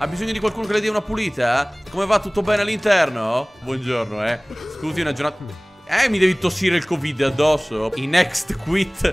Ha bisogno di qualcuno che le dia una pulita? Come va? Tutto bene all'interno? Buongiorno, eh. Scusi, una giornata... Eh, mi devi tossire il covid addosso? I next quit.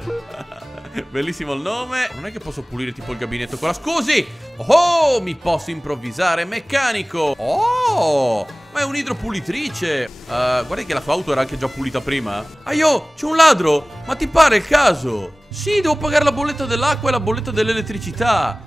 Bellissimo il nome. Non è che posso pulire tipo il gabinetto con la... Scusi! Oh, mi posso improvvisare meccanico. Oh, ma è un'idropulitrice. Uh, guarda che la sua auto era anche già pulita prima. Aio, c'è un ladro. Ma ti pare il caso? Sì, devo pagare la bolletta dell'acqua e la bolletta dell'elettricità.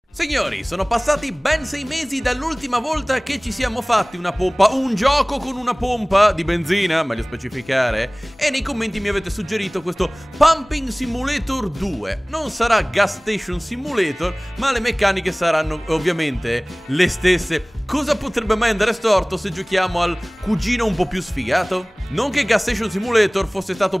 Signori, sono passati ben sei mesi dall'ultima volta che ci siamo fatti una pompa, un gioco con una pompa di benzina, meglio specificare, e nei commenti mi avete suggerito questo Pumping Simulator 2. Non sarà Gas Station Simulator, ma le meccaniche saranno ovviamente le stesse. Cosa potrebbe mai andare storto se giochiamo al cugino un po' più sfigato? Non che Gas Station Simulator fosse stato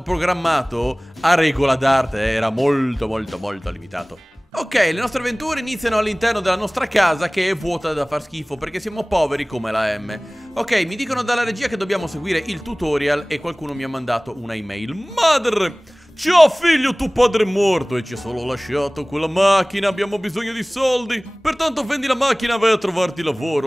programmato a regola d'arte, era molto molto molto limitato. Ok, le nostre avventure iniziano all'interno della nostra casa che è vuota da far schifo perché siamo poveri come la M. Ok, mi dicono dalla regia che dobbiamo seguire il tutorial e qualcuno mi ha mandato una email. Madre! Ciao figlio, tuo padre è morto e ci ha solo lasciato quella macchina, abbiamo bisogno di soldi. Pertanto vendi la macchina e vai a trovarti lavoro,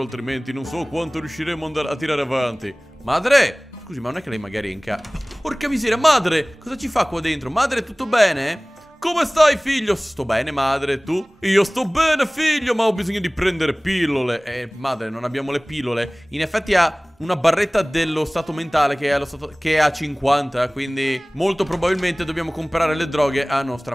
altrimenti non so quanto riusciremo a tirare avanti. Madre! Scusi, ma non è che lei magari è in casa... Porca miseria, madre! Cosa ci fa qua dentro? Madre, tutto bene? Come stai figlio? Sto bene madre, tu? Io sto bene figlio, ma ho bisogno di prendere pillole. Eh, madre, non abbiamo le pillole. In effetti ha una barretta dello stato mentale che è, stato, che è a 50 Quindi molto probabilmente dobbiamo comprare le droghe a nostra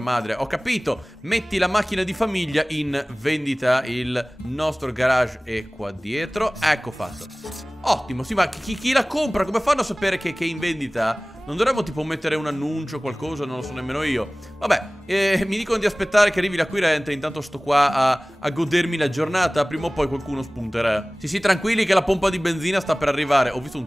madre. Ho capito, metti la macchina di famiglia in vendita. Il nostro garage è qua dietro. Ecco fatto Ottimo, sì ma chi, chi la compra? Come fanno a sapere che, che è in vendita? Non dovremmo tipo mettere un annuncio o qualcosa, non lo so nemmeno io. Vabbè, eh, mi dicono di aspettare che arrivi l'acquirente Intanto sto qua a, a, godermi la giornata Prima o poi qualcuno spunterà. Sì sì, tranquilli che la pompa di benzina sta per arrivare. Ho visto un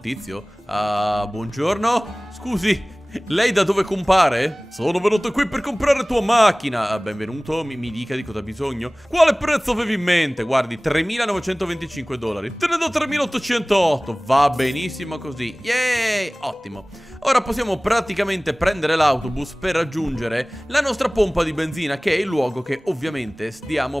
tizio. Uh, Buongiorno. Scusi, lei da dove compare? Sono venuto qui per comprare tua macchina. Ah, Benvenuto, mi, mi, dica di cosa ha bisogno. Quale prezzo avevi in mente? Guardi, 3.925 dollari. Te ne do 3.808 Va benissimo così. Yay, ottimo Ora possiamo praticamente prendere l'autobus per raggiungere la nostra pompa di benzina Che è il luogo che ovviamente stiamo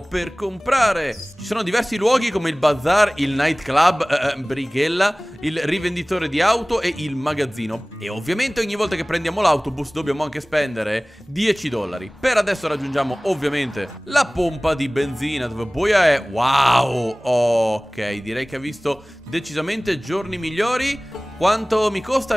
per comprare Ci sono diversi luoghi come il bazar, il nightclub, eh, eh Brighella Il rivenditore di auto e il magazzino E ovviamente ogni volta che prendiamo l'autobus dobbiamo anche spendere 10 dollari. Per adesso raggiungiamo ovviamente la pompa di benzina dove boia è... Wow! Ok, direi che ha visto decisamente giorni migliori. Quanto mi costa?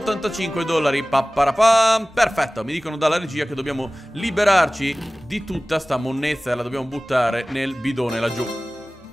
1185 dollari. Papparapam. Perfetto, mi dicono dalla regia che dobbiamo liberarci di tutta sta monnezza e la dobbiamo buttare nel bidone laggiù.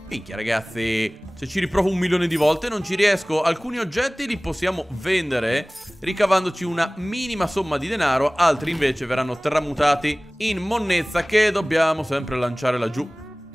Minchia ragazzi se ci riprovo un milione di volte non ci riesco Alcuni oggetti li possiamo vendere Ricavandoci una minima somma di denaro Altri invece verranno tramutati in monnezza Che dobbiamo sempre lanciare laggiù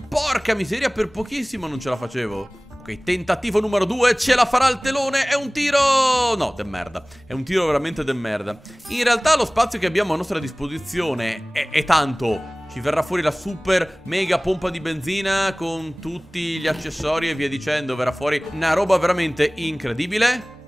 Porca miseria per pochissimo non ce la facevo Ok, tentativo numero due, ce la farà il telone, è un tiro... No, de merda, è un tiro veramente de merda In realtà lo spazio che abbiamo a nostra disposizione è, è tanto ci verrà fuori la super mega pompa di benzina con tutti gli accessori e via dicendo. Verrà fuori una roba veramente incredibile.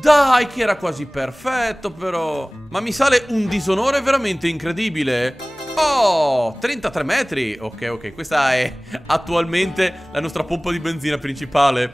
Dai, che era quasi perfetto però. Ma mi sale un disonore veramente incredibile. Oh, 33 metri. Ok, ok, questa è attualmente la nostra pompa di benzina principale.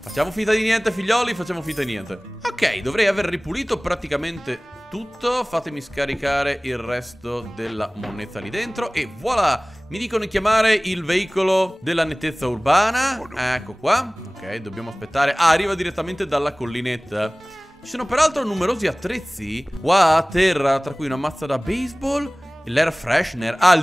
Facciamo finta di niente, figlioli, facciamo finta di niente. Ok, dovrei aver ripulito praticamente tutto Fatemi scaricare il resto della monnezza lì dentro E voilà Mi dicono di chiamare il veicolo della nettezza urbana. Ecco qua. Ok, dobbiamo aspettare. Ah, arriva direttamente dalla collinetta. Ci sono peraltro numerosi attrezzi. Qua a terra, tra cui una mazza da baseball L'air freshener Ah, il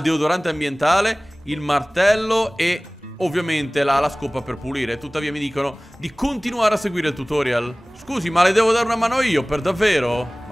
deodorante ambientale Il martello e ovviamente la, la, scopa per pulire. Tuttavia mi dicono di continuare a seguire il tutorial. Scusi ma le devo dare una mano io per davvero?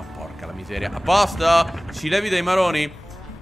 Miseria. A posto? Ci levi dai maroni?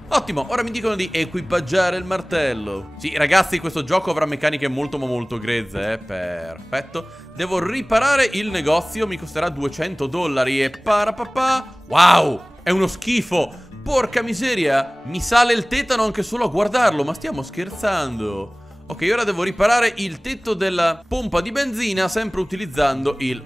Ottimo, ora mi dicono di equipaggiare il martello. Sì, ragazzi, questo gioco avrà meccaniche molto ma molto grezze, eh. Perfetto. Devo riparare il negozio, mi costerà 200 dollari E parapapà. Wow, è uno schifo. Porca miseria, mi sale il tetano anche solo a guardarlo Ma stiamo scherzando Ok, ora devo riparare il tetto della pompa di benzina sempre utilizzando il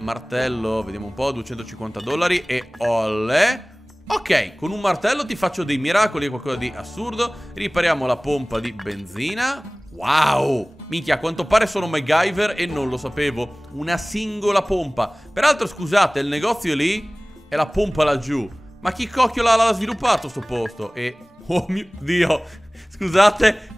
martello. Vediamo un po', 250 dollari e olle. Ok, con un martello ti faccio dei miracoli, qualcosa di assurdo. Ripariamo la pompa di benzina. Wow! Minchia, a quanto pare sono MacGyver e non lo sapevo. Una singola pompa. Peraltro, scusate, il negozio lì è la pompa laggiù. Ma chi cocchio l'ha sviluppato sto posto? E... Oh mio Dio! Scusate,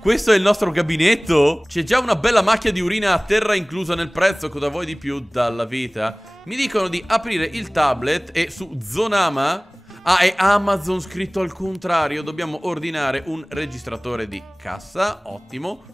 questo è il nostro gabinetto? C'è già una bella macchia di urina a terra inclusa nel prezzo, cosa vuoi di più dalla vita? Mi dicono di aprire il tablet e su Zonama... Ah, è Amazon scritto al contrario. Dobbiamo ordinare un registratore di cassa. Ottimo.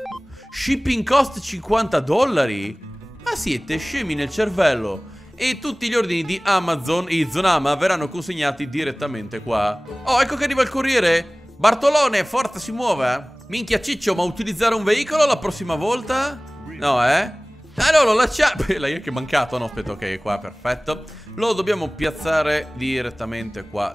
Shipping cost 50 dollari? Ma siete scemi nel cervello. E tutti gli ordini di Amazon e Zonama verranno consegnati direttamente qua. Oh, ecco che arriva il corriere. Bartolone, forza si muove. Minchia Ciccio, ma utilizzare un veicolo la prossima volta? No, eh? Ah no, lo lasciamo L'hai anche mancato No, aspetta, ok, qua, perfetto. Lo dobbiamo piazzare direttamente qua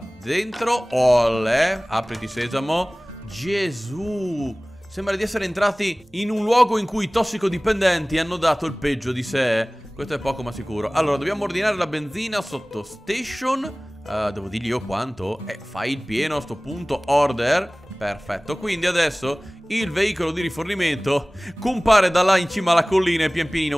dentro. Olle Apriti sesamo. Gesù Sembra di essere entrati in un luogo in cui i tossicodipendenti hanno dato il peggio di sé. Questo è poco ma sicuro. Allora, dobbiamo ordinare la benzina sotto station uh, Devo dirgli io quanto? Eh, fai il pieno a sto punto Order. Perfetto, quindi adesso il veicolo di rifornimento compare da là in cima alla collina e pian pianino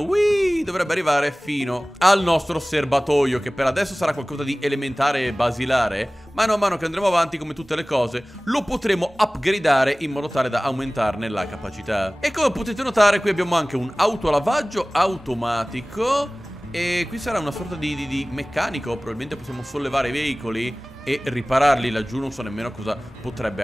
Whee, dovrebbe arrivare fino al nostro serbatoio che per adesso sarà qualcosa di elementare e basilare Mano a mano che andremo avanti come tutte le cose lo potremo upgradare in modo tale da aumentarne la capacità. E come potete notare qui abbiamo anche un autolavaggio automatico e qui sarà una sorta di, di, di meccanico Probabilmente possiamo sollevare i veicoli e ripararli laggiù non so nemmeno cosa potrebbe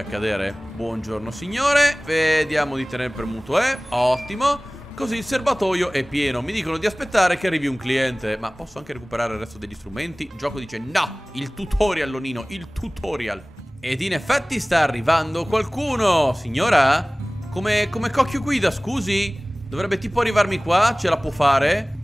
accadere. Buongiorno signore. Vediamo di tenere premuto E Ottimo. Così il serbatoio è pieno. Mi dicono di aspettare che arrivi un cliente. Ma posso anche recuperare il resto degli strumenti? Il gioco dice no. Il tutorial Lonino Il tutorial. Ed in effetti sta arrivando qualcuno Signora? Come, come cocchio guida scusi? Dovrebbe tipo arrivarmi qua Ce la può fare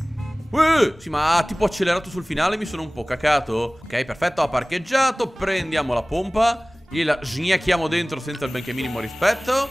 Uh, sì, ma ha tipo accelerato sul finale, mi sono un po' cacato. Ok, perfetto, ha parcheggiato, prendiamo la pompa, gliela sgnacchiamo dentro senza il benché minimo rispetto.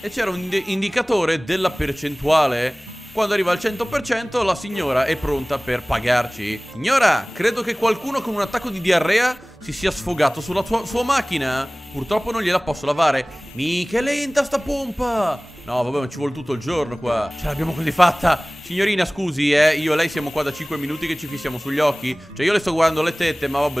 E c'era un ind indicatore della percentuale. Quando arriva al 100% la signora è pronta per pagarci. Signora, credo che qualcuno con un attacco di diarrea si sia sfogato sulla sua macchina. Purtroppo non gliela posso lavare. Mica lenta sta pompa. No, vabbè, ma ci vuole tutto il giorno qua. Ce l'abbiamo così fatta. Signorina, scusi, eh. Io e lei siamo qua da 5 minuti che ci fissiamo sugli occhi. Cioè, io le sto guardando le tette, ma vabbè,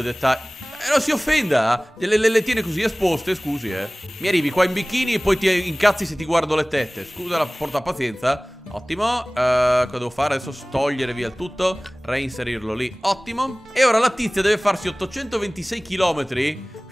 dettagli. Eh, non si offenda. Le, le, le, tiene così esposte, scusi, eh. Mi arrivi qua in bikini e poi ti incazzi se ti guardo le tette. Scusa, la porta pazienza. Ottimo. Uh, cosa devo fare? Adesso togliere via il tutto. Reinserirlo lì. Ottimo. E ora la tizia deve farsi 826 km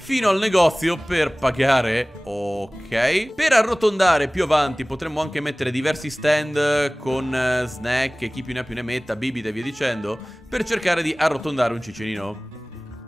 fino al negozio per pagare. Ok. Per arrotondare più avanti potremmo anche mettere diversi stand con uh, snack e chi più ne ha più ne metta, bibite e via dicendo, per cercare di arrotondare un cicinino.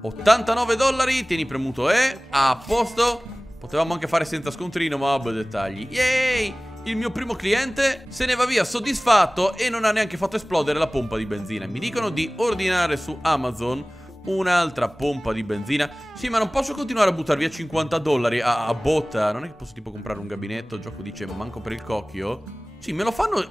89 dollari, tieni premuto E, a posto. Potevamo anche fare senza scontrino, ma vabbè dettagli. Yay! Il mio primo cliente se ne va via soddisfatto e non ha neanche fatto esplodere la pompa di benzina. Mi dicono di ordinare su Amazon un'altra pompa di benzina. Sì ma non posso continuare a buttare via 50 dollari a, a, botta. Non è che posso tipo comprare un gabinetto Il gioco dice manco per il cocchio? Sì me lo fanno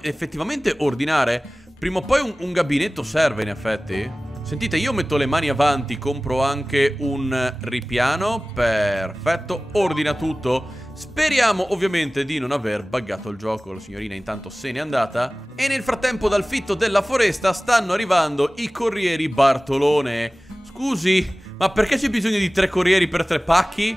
effettivamente ordinare. Prima o poi un, un gabinetto serve in effetti. Sentite io metto le mani avanti Compro anche un ripiano. Perfetto Ordina tutto. Speriamo ovviamente di non aver buggato il gioco. La signorina intanto se n'è andata. E nel frattempo dal fitto della foresta stanno arrivando i corrieri Bartolone Scusi, ma perché c'è bisogno di tre corrieri per tre pacchi?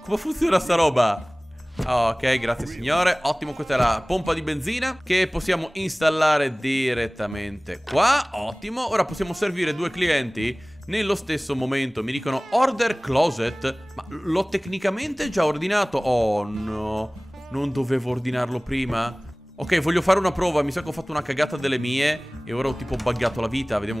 Come funziona sta roba? Ok, grazie signore. Ottimo, questa è la pompa di benzina Che possiamo installare direttamente qua. Ottimo, ora possiamo servire due clienti Nello stesso momento. Mi dicono order closet. Ma l'ho tecnicamente già ordinato? Oh no. Non dovevo ordinarlo prima? Ok, voglio fare una prova. Mi sa che ho fatto una cagata delle mie E ora ho tipo buggato la vita. Vediamo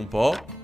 un po'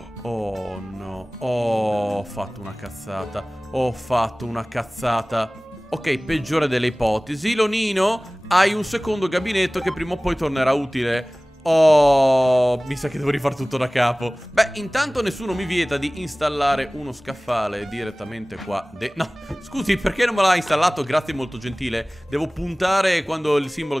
Oh no. Oh, Ho fatto una cazzata. Ho fatto una cazzata. Ok, peggiore delle ipotesi. Lonino, hai un secondo gabinetto che prima o poi tornerà utile. Oh, mi sa che devo rifare tutto da capo. Beh, intanto nessuno mi vieta di installare uno scaffale direttamente qua No, scusi, perché non me l'ha installato? Grazie, molto gentile. Devo puntare quando il simbolo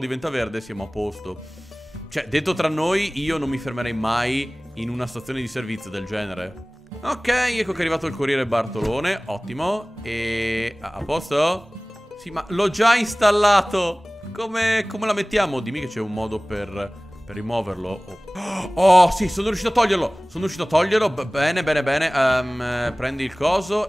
diventa verde siamo a posto Cioè, detto tra noi, io non mi fermerei mai in una stazione di servizio del genere. Ok, ecco che è arrivato il corriere Bartolone, ottimo. E... a posto? Sì, ma l'ho già installato! Come, come la mettiamo? Dimmi che c'è un modo per, per rimuoverlo. Oh. oh. sì, sono riuscito a toglierlo. Sono riuscito a toglierlo. B bene, bene, bene. Um, prendi il coso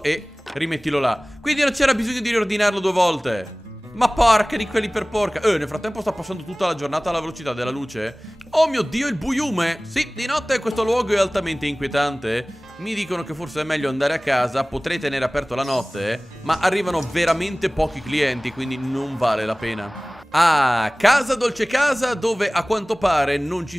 e rimettilo là. Quindi non c'era bisogno di riordinarlo due volte. Ma porca di quelli per porca. Eh, nel frattempo sta passando tutta la giornata alla velocità della luce. Oh mio Dio, il buiume. Sì, di notte questo luogo è altamente inquietante. Mi dicono che forse è meglio andare a casa. Potrei tenere aperto la notte Ma arrivano veramente pochi clienti Quindi non vale la pena. Ah, casa dolce casa dove a quanto pare non ci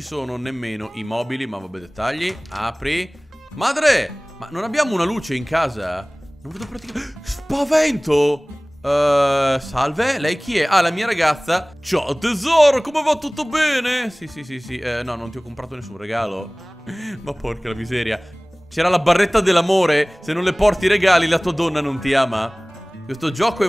sono nemmeno i mobili. Ma vabbè dettagli. Apri. Madre, ma non abbiamo una luce in casa? Non vedo praticamente... Spavento! Uh, salve, lei chi è? Ah, la mia ragazza Ciao tesoro, come va? Tutto bene? Sì, sì, sì, sì eh, No, non ti ho comprato nessun regalo Ma porca la miseria C'era la barretta dell'amore Se non le porti regali la tua donna non ti ama Questo gioco è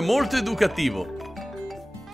molto educativo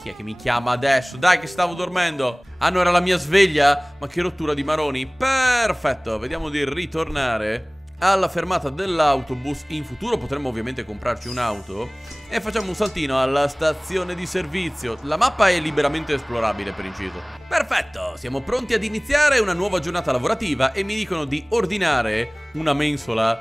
Chi è che mi chiama adesso? Dai che stavo dormendo Ah, no, era la mia sveglia? Ma che rottura di maroni Perfetto, vediamo di ritornare alla fermata dell'autobus. In futuro potremmo ovviamente comprarci un'auto e facciamo un saltino alla stazione di servizio. La mappa è liberamente esplorabile per inciso. Perfetto siamo pronti ad iniziare una nuova giornata lavorativa e mi dicono di ordinare una mensola.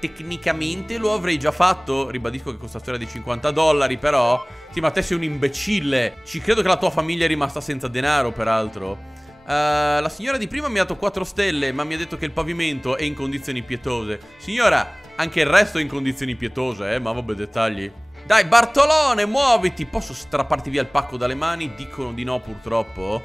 Tecnicamente lo avrei già fatto ribadisco che costa storia di 50 dollari però sì ma te sei un imbecille. Ci credo che la tua famiglia è rimasta senza denaro peraltro Uh, la signora di prima mi ha dato 4 stelle, ma mi ha detto che il pavimento è in condizioni pietose. Signora, anche il resto è in condizioni pietose, eh, ma vabbè, dettagli. Dai, Bartolone, muoviti! Posso strapparti via il pacco dalle mani? Dicono di no, purtroppo.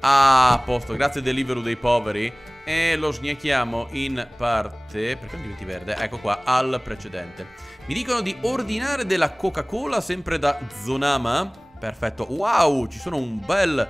Ah, a posto, grazie Deliveroo dei poveri. E lo sgnacchiamo in parte, perché non diventi verde? Ecco qua, al precedente. Mi dicono di ordinare della Coca-Cola, sempre da Zonama. Perfetto. Wow, ci sono un bel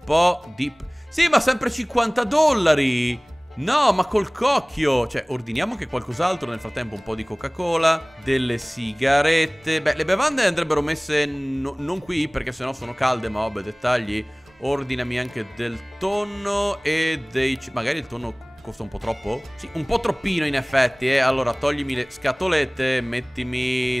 po' di... Sì, ma sempre 50 dollari! No, ma col cocchio! Cioè, ordiniamo anche qualcos'altro nel frattempo. Un po' di Coca-Cola, delle sigarette... Beh, le bevande andrebbero messe no, non qui, perché sennò sono calde, ma vabbè, dettagli. Ordinami anche del tonno e dei... Magari il tonno costa un po' troppo? Sì, un po' troppino in effetti, eh. Allora, toglimi le scatolette, mettimi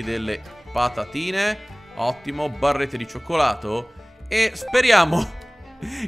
delle patatine. Ottimo, barrette di cioccolato. E speriamo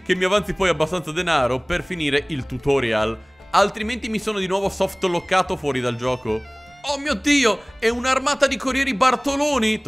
che mi avanzi poi abbastanza denaro per finire il tutorial. Altrimenti mi sono di nuovo soft lockato fuori dal gioco. Oh mio Dio, è un'armata di corrieri Bartoloni!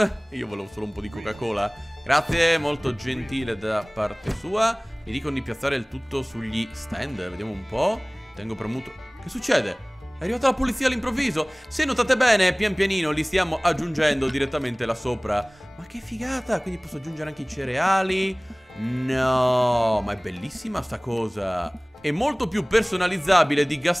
Io volevo solo un po' di Coca-Cola. Grazie, molto gentile da parte sua. Mi dicono di piazzare il tutto sugli stand, vediamo un po'. Tengo premuto. Che succede? È arrivata la polizia all'improvviso. Se notate bene, pian pianino li stiamo aggiungendo direttamente là sopra. Ma che figata! Quindi posso aggiungere anche i cereali. No, ma è bellissima sta cosa. È molto più personalizzabile di Gas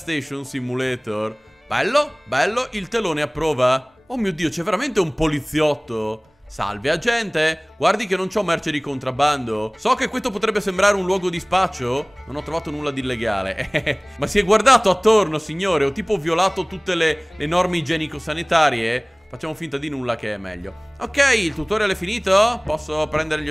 Station Simulator. Bello, bello, il telone approva. Oh mio Dio, c'è veramente un poliziotto. Salve agente, guardi che non c'ho merce di contrabbando. So che questo potrebbe sembrare un luogo di spaccio? Non ho trovato nulla di illegale. Ma si è guardato attorno signore Ho tipo violato tutte le, le norme igienico-sanitarie. Facciamo finta di nulla che è meglio. Ok, il tutorial è finito? Posso prendere gli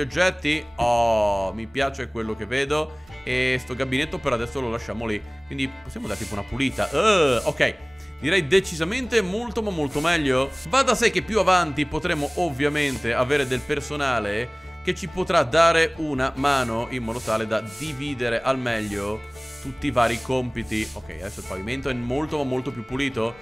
oggetti? Oh, mi piace quello che vedo. E sto gabinetto per adesso lo lasciamo lì. Quindi possiamo dare tipo una pulita. Uh, Ok Direi decisamente molto ma molto meglio. Va da sé che più avanti potremo ovviamente avere del personale che ci potrà dare una mano in modo tale da dividere al meglio tutti i vari compiti. Ok, adesso il pavimento è molto ma molto più pulito.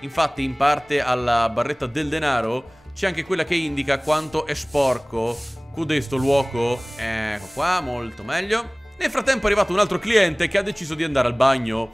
Infatti in parte alla barretta del denaro c'è anche quella che indica quanto è sporco Codesto luogo Ecco qua, molto meglio. Nel frattempo è arrivato un altro cliente che ha deciso di andare al bagno.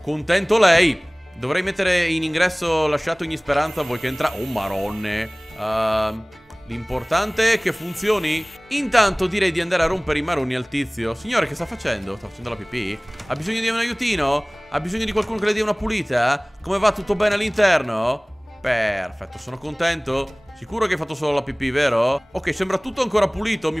Contento lei Dovrei mettere in ingresso lasciato ogni speranza voi che entra... Oh maronne uh, L'importante è che funzioni Intanto direi di andare a rompere i maroni al tizio Signore che sta facendo? Sta facendo la pipì? Ha bisogno di un aiutino? Ha bisogno di qualcuno che le dia una pulita? Come va? Tutto bene all'interno? Perfetto, sono contento Sicuro che hai fatto solo la pipì, vero? Ok, sembra tutto ancora pulito, mi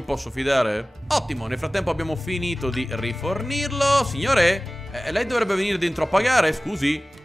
posso fidare? Ottimo, nel frattempo abbiamo finito di rifornirlo Signore, eh, lei dovrebbe venire dentro a pagare, scusi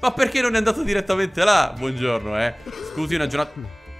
Ma perché non è andato direttamente là? Buongiorno, eh Scusi, una giornata...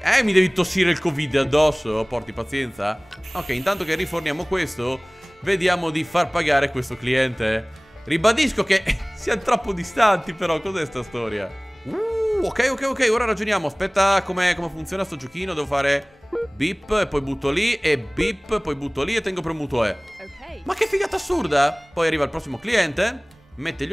Eh, mi devi tossire il covid addosso? Porti pazienza Ok, intanto che riforniamo questo Vediamo di far pagare questo cliente Ribadisco che siamo troppo distanti però Cos'è sta storia? Uh ok, ok, ok, ora ragioniamo. Aspetta come funziona sto giochino. Devo fare Bip, e poi butto lì e bip, poi butto lì e tengo premuto E. Okay. Ma che figata assurda! Poi arriva il prossimo cliente, mette gli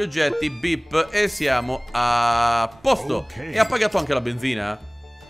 oggetti, bip e siamo a posto. Okay. E ha pagato anche la benzina.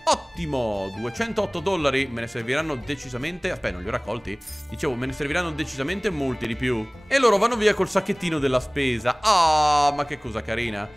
Ottimo, 208 dollari, me ne serviranno decisamente, aspetta non li ho raccolti, dicevo me ne serviranno decisamente molti di più. E loro vanno via col sacchettino della spesa, ah ma che cosa carina.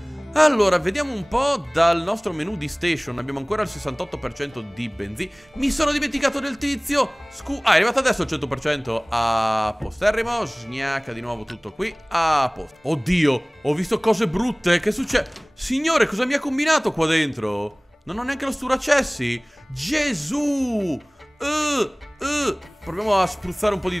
Allora, vediamo un po' dal nostro menu di station. Abbiamo ancora il 68% di benzina Mi sono dimenticato del tizio. Scu Ah, è arrivato adesso il 100% A posterrimo Sgnacca di nuovo tutto qui. A posto. Oddio, ho visto cose brutte. Che succede? Signore, cosa mi ha combinato qua dentro? Non ho neanche lo sturacessi. Gesù! Uh, uh. Proviamo a spruzzare un po' di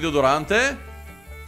deodorante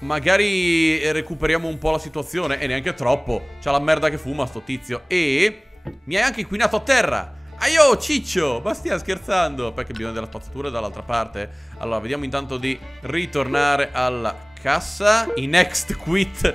Magari recuperiamo un po' la situazione E neanche troppo. C'ha la merda che fuma sto tizio. E mi hai anche inquinato a terra. Aio ciccio! Ma stiamo scherzando? Perché bisogna della spazzatura dall'altra parte. Allora vediamo intanto di ritornare alla cassa. I next quit.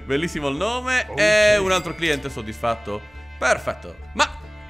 Bellissimo il nome. Okay. E un altro cliente soddisfatto. Perfetto. Ma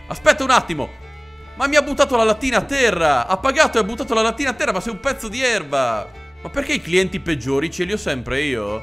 aspetta un attimo. Ma mi ha buttato la lattina a terra. Ha pagato e ha buttato la lattina a terra Ma sei un pezzo di erba ma perché i clienti peggiori ce li ho sempre io?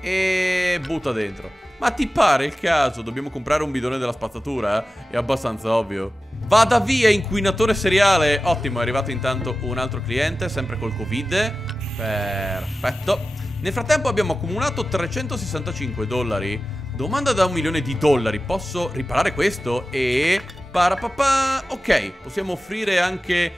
E butta dentro. Ma ti pare il caso? Dobbiamo comprare un bidone della spazzatura? È abbastanza ovvio. Vada via, inquinatore seriale! Ottimo, è arrivato intanto un altro cliente, sempre col Covid. Perfetto. Nel frattempo abbiamo accumulato 365 dollari. Domanda da un milione di dollari. Posso riparare questo? E... Parapapà... Ok, possiamo offrire anche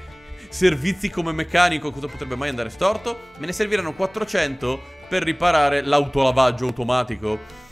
servizi come meccanico, cosa potrebbe mai andare storto? Me ne serviranno 400 per riparare l'autolavaggio automatico.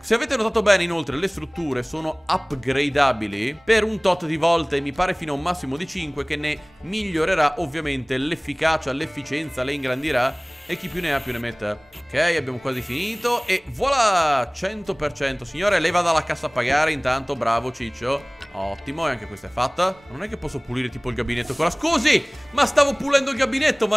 Se avete notato bene inoltre le strutture sono upgradabili per un tot di volte, mi pare fino a un massimo di 5 che ne migliorerà ovviamente l'efficacia, l'efficienza, le ingrandirà e chi più ne ha più ne metta. Ok, abbiamo quasi finito e voilà, 100%. Signore, lei va dalla cassa a pagare intanto, bravo Ciccio. Ottimo, e anche questa è fatta. Non è che posso pulire tipo il gabinetto con la... Scusi! Ma stavo pulendo il gabinetto, ma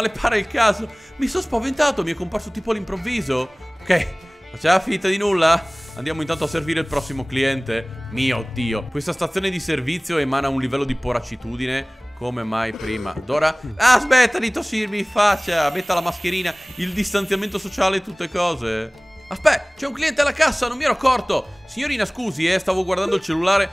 le pare il caso. Mi sono spaventato, mi è comparso tipo all'improvviso. Ok, faceva finita di nulla? Andiamo intanto a servire il prossimo cliente. Mio Dio. Questa stazione di servizio emana un livello di poracitudine come mai prima Dora Aspetta di tossirmi in faccia Metta la mascherina Il distanziamento sociale e tutte cose Aspetta, c'è un cliente alla cassa, non mi ero accorto. Signorina, scusi, eh, stavo guardando il cellulare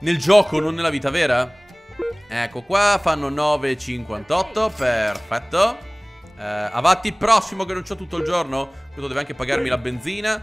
nel gioco, non nella vita vera? Ecco qua, fanno 9,58, perfetto. Eh, Avanti, prossimo che non c'ho tutto il giorno? Questo deve anche pagarmi la benzina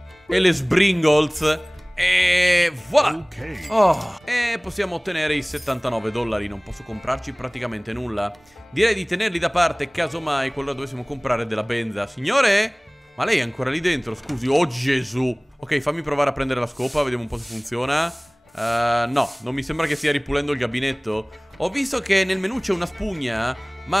E le sbringles. E voilà. Oh, E possiamo ottenere i 79 dollari Non posso comprarci praticamente nulla. Direi di tenerli da parte Casomai qualora dovessimo comprare della benza. Signore? Ma lei è ancora lì dentro, scusi. Oh Gesù. Ok, fammi provare a prendere la scopa, vediamo un po' se funziona. Uh, no, non mi sembra che stia ripulendo il gabinetto. Ho visto che nel menu c'è una spugna, ma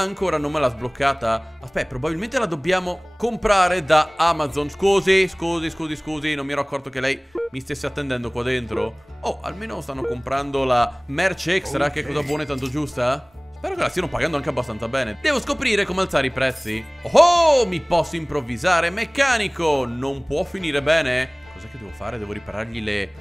ancora non me l'ha sbloccata. Aspetta, probabilmente la dobbiamo comprare da Amazon. Scusi, scusi, scusi, scusi, non mi ero accorto che lei mi stesse attendendo qua dentro. Oh, almeno stanno comprando la merce extra, okay. che è cosa buona e tanto giusta. Spero che la stiano pagando anche abbastanza bene. Devo scoprire come alzare i prezzi. Oh, mi posso improvvisare meccanico. Non può finire bene. Cos'è che devo fare? Devo riparargli le,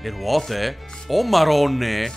le ruote? Oh, maronne.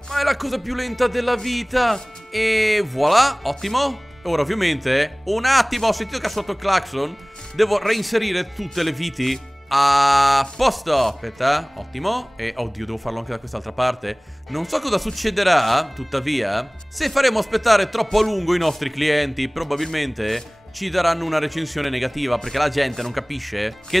Ma è la cosa più lenta della vita. E voilà, ottimo. Ora, ovviamente, un attimo, ho sentito che ha sotto il clacson. Devo reinserire tutte le viti a posto, aspetta, ottimo E oddio, devo farlo anche da quest'altra parte Non so cosa succederà, tuttavia Se faremo aspettare troppo a lungo i nostri clienti Probabilmente ci daranno una recensione negativa Perché la gente non capisce che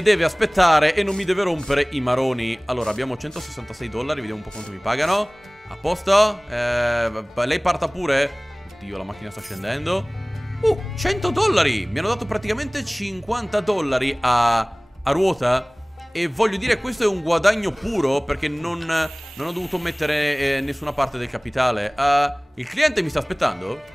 deve aspettare e non mi deve rompere i maroni Allora, abbiamo 166 dollari, vediamo un po' quanto mi pagano A posto? Eh, lei parta pure? Oddio, la macchina sta scendendo Uh, 100 dollari! Mi hanno dato praticamente 50 dollari a a ruota e voglio dire questo è un guadagno puro perché non, non ho dovuto mettere eh, nessuna parte del capitale. Uh, Il cliente mi sta aspettando?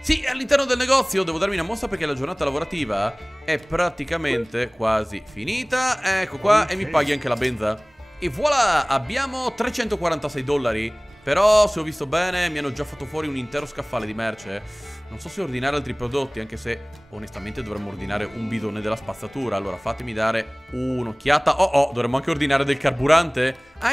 Sì, all'interno del negozio devo darmi una mossa perché la giornata lavorativa è praticamente quasi finita. Ecco qua okay. e mi paghi anche la benza. E voilà, abbiamo 346 dollari. Però se ho visto bene mi hanno già fatto fuori un intero scaffale di merce Non so se ordinare altri prodotti, anche se onestamente dovremmo ordinare un bidone della spazzatura. Allora fatemi dare un'occhiata. Oh oh, dovremmo anche ordinare del carburante. Ah,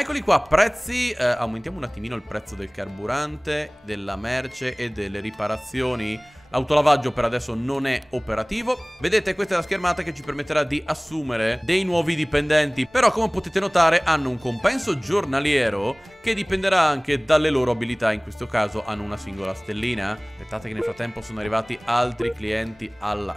eccoli qua, prezzi. Eh, aumentiamo un attimino il prezzo del carburante, della merce e delle riparazioni. L'autolavaggio per adesso non è operativo. Vedete, questa è la schermata che ci permetterà di assumere dei nuovi dipendenti. Però, come potete notare, hanno un compenso giornaliero che dipenderà anche dalle loro abilità. In questo caso hanno una singola stellina. Aspettate che nel frattempo sono arrivati altri clienti alla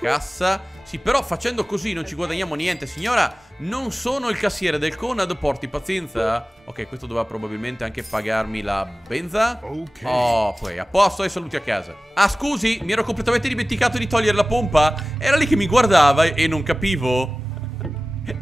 cassa. Sì, però facendo così non ci guadagniamo niente. Signora, non sono il cassiere del Conad, porti pazienza. Ok, questo doveva probabilmente anche pagarmi la benza. Ok. Oh, poi a posto e saluti a casa. Ah, scusi, mi ero completamente dimenticato di togliere la pompa. Era lì che mi guardava e non capivo.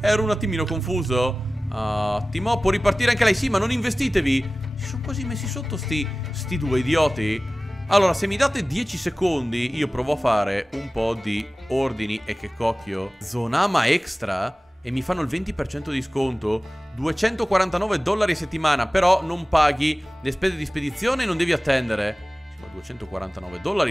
Ero un attimino confuso. Ottimo, può ripartire anche lei. Sì, ma non investitevi. Si sono quasi messi sotto sti, sti due idioti. Allora, se mi date 10 secondi, io provo a fare un po' di ordini e che cocchio. Zonama extra? E mi fanno il 20% di sconto 249 dollari a settimana Però non paghi le spese di spedizione non devi attendere Sì, ma 249 dollari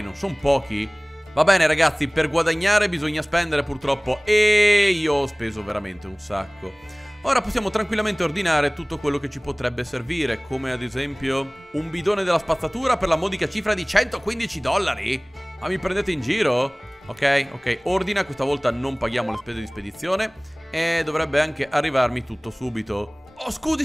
non sono pochi Va bene ragazzi, per guadagnare bisogna spendere purtroppo E io ho speso veramente un sacco Ora possiamo tranquillamente ordinare tutto quello che ci potrebbe servire, come ad esempio un bidone della spazzatura per la modica cifra di 115 dollari. Ma mi prendete in giro? Ok, ok, ordina, questa volta non paghiamo le spese di spedizione e dovrebbe anche arrivarmi tutto subito. Oh, scusi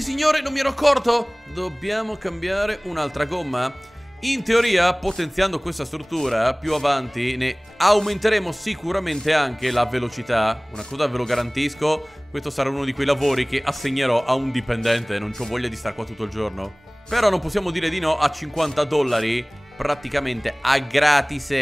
signore, non mi ero accorto! Dobbiamo cambiare un'altra gomma? In teoria, potenziando questa struttura, più avanti ne aumenteremo sicuramente anche la velocità. Una cosa ve lo garantisco, questo sarà uno di quei lavori che assegnerò a un dipendente, non ho voglia di stare qua tutto il giorno. Però non possiamo dire di no a 50 dollari, praticamente a gratis.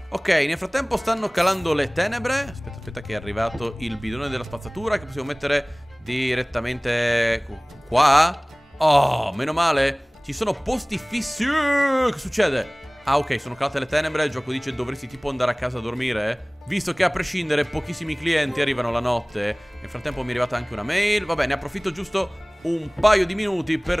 Ok, nel frattempo stanno calando le tenebre. Aspetta, aspetta che è arrivato il bidone della spazzatura che possiamo mettere direttamente qua. Oh, meno male. Ci sono posti fissi Che succede? Ah ok, sono calate le tenebre Il gioco dice dovresti tipo andare a casa a dormire. Visto che a prescindere pochissimi clienti arrivano la notte Nel frattempo mi è arrivata anche una mail. Vabbè, ne approfitto giusto un paio di minuti Per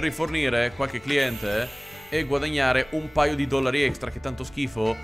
rifornire qualche cliente E guadagnare un paio di dollari extra Che tanto schifo.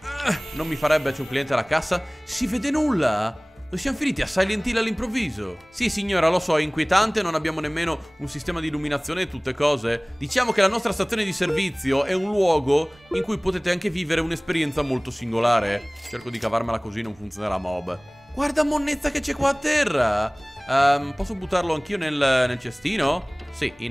Ah, Non mi farebbe, c'è un cliente alla cassa. Si vede nulla dove siamo finiti? A Silent Hill all'improvviso? Sì, signora, lo so, è inquietante, non abbiamo nemmeno un sistema di illuminazione e tutte cose. Diciamo che la nostra stazione di servizio è un luogo in cui potete anche vivere un'esperienza molto singolare. Cerco di cavarmela così, non funzionerà mob. Guarda monnezza che c'è qua a terra! Um, posso buttarlo anch'io nel, nel cestino? Sì, in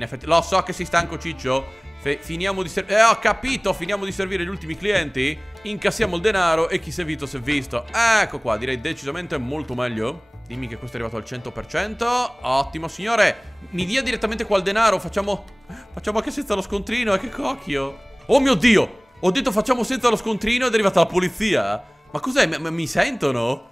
effetti. Lo so che sei stanco, ciccio. Fe finiamo di servire... Eh, ho capito! Finiamo di servire gli ultimi clienti? Incassiamo il denaro e chi si è visto si è visto. Ecco qua, direi decisamente molto meglio. Dimmi che questo è arrivato al 100%. Ottimo, signore. Mi dia direttamente qua il denaro. Facciamo... Facciamo anche senza lo scontrino. Eh, che cocchio. Oh mio Dio! Ho detto facciamo senza lo scontrino ed è arrivata la polizia. Ma cos'è? Mi, mi sentono?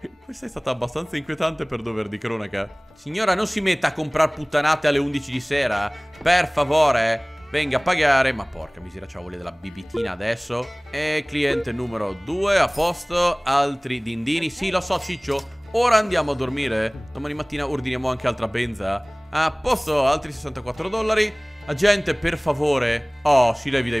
Questa è stata abbastanza inquietante per dover di cronaca. Signora, non si metta a comprare puttanate alle 11 di sera. Per favore. Venga a pagare. Ma porca miseria c'ha voglia della bibitina adesso. E cliente numero 2 A posto. Altri dindini. Sì lo so Ciccio. Ora andiamo a dormire. Domani mattina ordiniamo anche altra benza. A posto Altri 64 dollari. Agente per favore. Oh si levi dai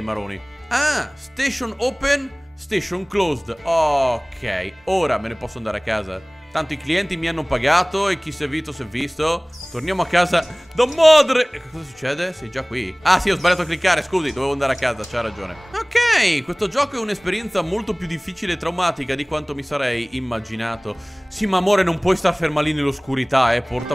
maroni. Ah Station open Station closed Ok Ora me ne posso andare a casa Tanto i clienti mi hanno pagato e chi si è visto si è visto. Torniamo a casa da madre. E cosa succede? Sei già qui? Ah sì, ho sbagliato a cliccare, scusi, dovevo andare a casa, c'ha ragione. Ok, questo gioco è un'esperienza molto più difficile e traumatica di quanto mi sarei immaginato. Sì, ma amore, non puoi star ferma lì nell'oscurità, eh, porta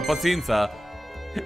pazienza.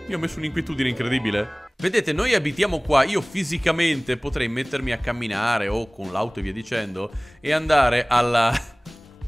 Mi ho messo un'inquietudine incredibile. Vedete, noi abitiamo qua, io fisicamente potrei mettermi a camminare o con l'auto e via dicendo e andare alla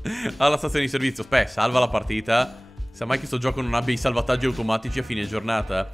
alla stazione di servizio. Aspetta, salva la partita. Sa mai che sto gioco non abbia i salvataggi automatici a fine giornata.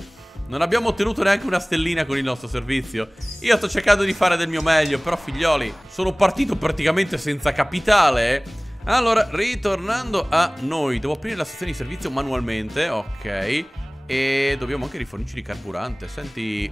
Non abbiamo ottenuto neanche una stellina con il nostro servizio. Io sto cercando di fare del mio meglio, però figlioli, sono partito praticamente senza capitale. Allora, ritornando a noi, devo aprire la stazione di servizio manualmente, ok. E dobbiamo anche rifornirci di carburante. Senti,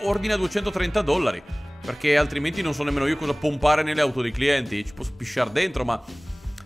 ordina 230 dollari. Perché altrimenti non so nemmeno io cosa pompare nelle auto dei clienti. Ci posso pisciare dentro, ma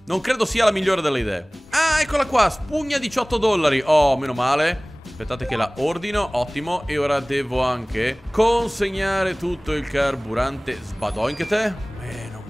non credo sia la migliore delle idee Ah, eccola qua, spugna 18 dollari Oh, meno male Aspettate che la ordino, ottimo E ora devo anche consegnare tutto il carburante Sbadoinkete Meno male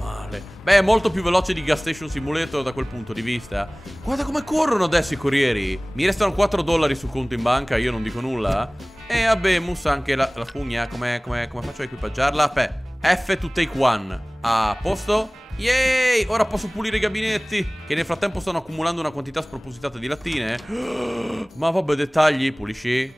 male. Beh, è molto più veloce di Gas Station Simulator da quel punto di vista. Guarda come corrono adesso i corrieri. Mi restano 4 dollari sul conto in banca, io non dico nulla. E vabbè, Mus anche la, la spugna. Come, come, come faccio a equipaggiarla? Beh, F to take one. A posto? Yay! Ora posso pulire i gabinetti Che nel frattempo stanno accumulando una quantità spropositata di lattine Ma vabbè, dettagli Pulisci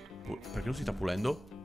Perché non si sta pulendo?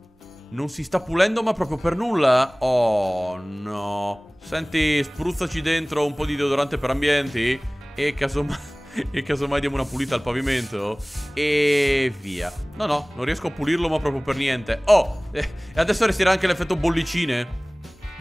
Non si sta pulendo ma proprio per nulla. Oh no. Senti, spruzzaci dentro un po' di deodorante per ambienti E casomai e casomai diamo una pulita al pavimento E via. No no, non riesco a pulirlo ma proprio per niente. Oh, e adesso resterà anche l'effetto bollicine.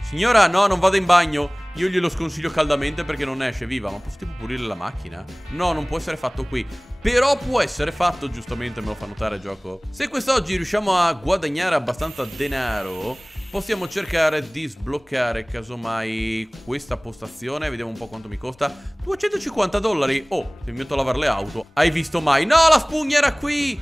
Signora, no, non vado in bagno. Io glielo sconsiglio caldamente perché non esce viva. Ma posso tipo pulire la macchina? No, non può essere fatto qui. Però può essere fatto, giustamente me lo fa notare il gioco. Se quest'oggi riusciamo a guadagnare abbastanza denaro, possiamo cercare di sbloccare casomai questa postazione. Vediamo un po' quanto mi costa. 250 dollari. Oh, se mi metto a lavare le auto. Hai visto mai? No, la spugna era qui.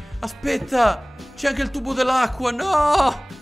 Aspetta, c'è anche il tubo dell'acqua. No.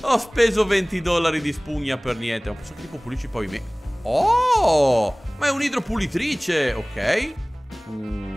Ho speso 20 dollari di spugna per niente. Ma posso tipo pulisci poi me. Oh! Ma è un'idropulitrice, ok.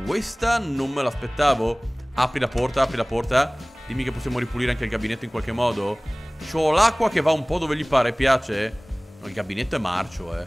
Questa non me l'aspettavo. Apri la porta, apri la porta. Dimmi che possiamo ripulire anche il gabinetto in qualche modo. C'ho l'acqua che va un po' dove gli pare, piace? No, il gabinetto è marcio, eh.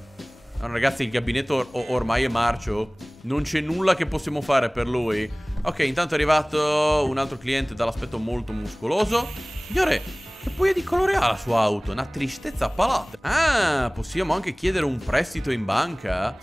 No, ragazzi, il gabinetto or ormai è marcio. Non c'è nulla che possiamo fare per lui. Ok, intanto è arrivato un altro cliente dall'aspetto molto muscoloso. Signore, che poi di colore ha la sua auto? Una tristezza palata. Ah, possiamo anche chiedere un prestito in banca?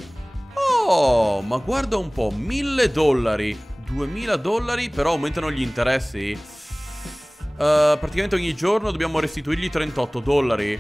Oh, ma guarda un po', 1000 dollari. 2000 dollari, però aumentano gli interessi. Uh, praticamente ogni giorno dobbiamo restituirgli 38 dollari.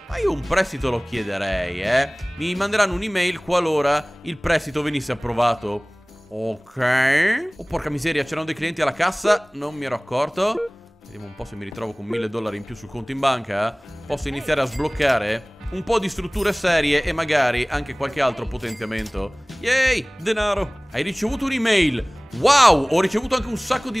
Ma io un prestito lo chiederei, eh. Mi manderanno un'email qualora il prestito venisse approvato. Ok. Oh, porca miseria, c'erano dei clienti alla cassa, non mi ero accorto. Vediamo un po' se mi ritrovo con 1000 dollari in più sul conto in banca. Posso iniziare a sbloccare un po' di strutture serie e magari anche qualche altro potenziamento. Yay, denaro. Hai ricevuto un'email. Wow, ho ricevuto anche un sacco di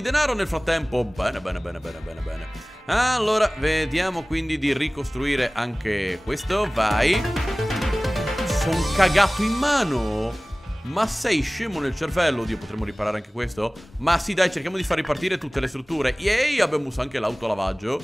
denaro nel frattempo. Bene, bene, bene, bene, bene, bene. Allora, vediamo quindi di ricostruire anche questo. Vai. Sono cagato in mano. Ma sei scemo nel cervello? Oddio, potremmo riparare anche questo? Ma sì, dai, cerchiamo di far ripartire tutte le strutture. Yay, abbiamo usato anche l'autolavaggio.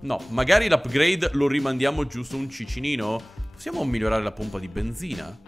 No, magari l'upgrade lo rimandiamo giusto un cicinino. Possiamo migliorare la pompa di benzina?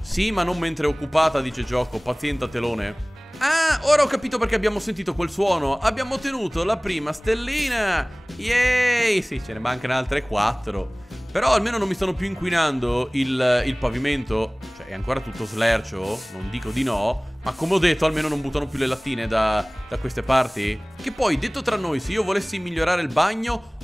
Sì, ma non mentre è occupata, dice gioco. Pazienta telone. Ah, ora ho capito perché abbiamo sentito quel suono. Abbiamo ottenuto la prima stellina. Yay! Sì, ce ne mancano altre quattro. Però almeno non mi stanno più inquinando il, il pavimento. Cioè è ancora tutto slercio Non dico di no Ma come ho detto almeno non buttano più le lattine da, da queste parti. Che poi detto tra noi Se io volessi migliorare il bagno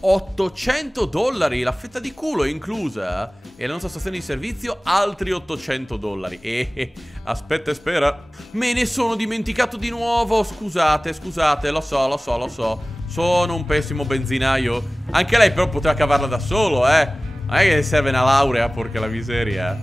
800 dollari La fetta di culo è inclusa E la nostra stazione di servizio altri 800 dollari. E eh, aspetta e spera. Me ne sono dimenticato di nuovo. Scusate scusate lo so lo so lo so. Sono un pessimo benzinaio. Anche lei però poteva cavarla da solo eh non è che serve una laurea, porca la miseria.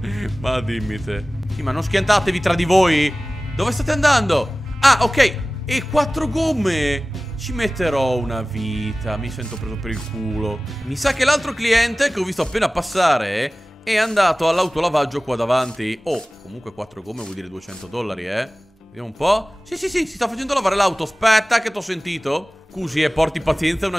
ma dimmi te. Sì, ma non schiantatevi tra di voi. Dove state andando? Ah, ok. E quattro gomme. Ci metterò una vita. Mi sento preso per il culo. Mi sa che l'altro cliente che ho visto appena passare è andato all'autolavaggio qua davanti. Oh, comunque quattro gomme vuol dire 200 dollari, eh. Vediamo un po'. Sì, sì, sì, si sta facendo lavare l'auto. Aspetta che t'ho sentito. Scusi, eh, porti pazienza, è una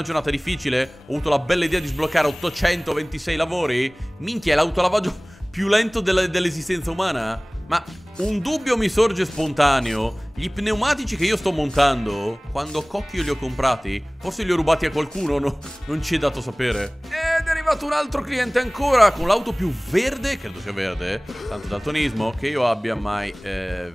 giornata difficile. Ho avuto la bella idea di sbloccare 826 lavori. Minchia, è l'autolavaggio più lento dell'esistenza umana. Ma un dubbio mi sorge spontaneo. Gli pneumatici che io sto montando, quando cocchio li ho comprati, forse li ho rubati a qualcuno, no? non ci è dato sapere. Ed è arrivato un altro cliente ancora, con l'auto più verde, credo sia verde, tanto daltonismo, che io abbia mai eh,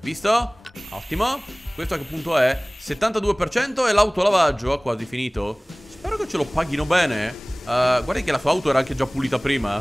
visto. Ottimo. Questo a che punto è? 72% e l'autolavaggio ha quasi finito. Spero che ce lo paghino bene. Uh, guardi che la sua auto era anche già pulita prima.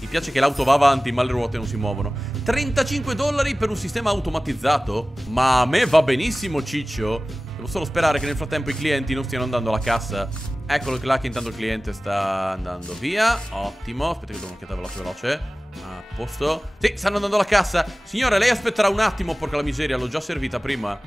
Mi piace che l'auto va avanti ma le ruote non si muovono. 35 dollari per un sistema automatizzato? Ma a me va benissimo ciccio. Devo solo sperare che nel frattempo i clienti non stiano andando alla cassa. Eccolo là che intanto il cliente sta andando via. Ottimo. Aspetta che do un'occhiata veloce veloce A posto? Sì, stanno andando alla cassa. Signore, lei aspetterà un attimo Porca la miseria, l'ho già servita prima.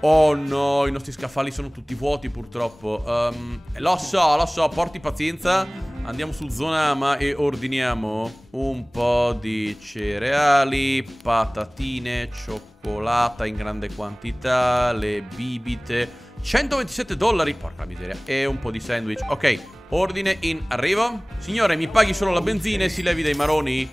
Oh no, i nostri scaffali sono tutti vuoti purtroppo. Um, Lo so, lo so, porti pazienza. Andiamo su Zonama e ordiniamo un po' di cereali, patatine, cioccolata in grande quantità, le bibite. 127 dollari, porca miseria, e un po' di sandwich. Ok, ordine in arrivo. Signore, mi paghi solo la benzina e si levi dai maroni?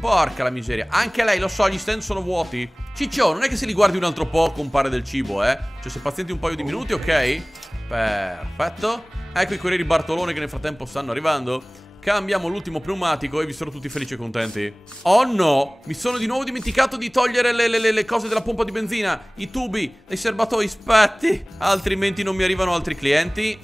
Porca la miseria. Anche lei, lo so, gli stand sono vuoti. Ciccio, non è che se li guardi un altro po' compare del cibo, eh? Cioè, se pazienti un paio di minuti, ok? Perfetto. Ecco i corrieri Bartolone che nel frattempo stanno arrivando Cambiamo l'ultimo pneumatico e vi sono tutti felici e contenti Oh no, mi sono di nuovo dimenticato di togliere le, le, le cose della pompa di benzina I tubi, i serbatoi, aspetti Altrimenti non mi arrivano altri clienti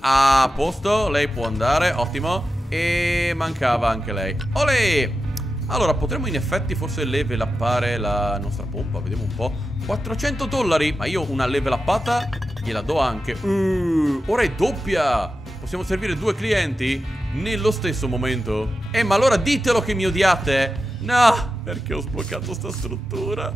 A posto, lei può andare, ottimo E mancava anche lei Olè allora, potremmo in effetti forse level uppare la nostra pompa, vediamo un po'. 400 dollari, ma io una level uppata gliela do anche. Uh, ora è doppia! Possiamo servire due clienti nello stesso momento. Eh, ma allora ditelo che mi odiate! No, perché ho sbloccato sta struttura?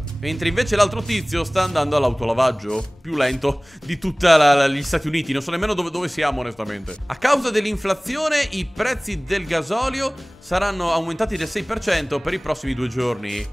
Mentre invece l'altro tizio sta andando all'autolavaggio Più lento di tutti gli Stati Uniti. Non so nemmeno dove, dove siamo onestamente. A causa dell'inflazione i prezzi del gasolio saranno aumentati del 6% per i prossimi due giorni.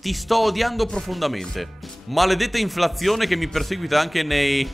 Ti sto odiando profondamente. Maledetta inflazione che mi perseguita anche nei,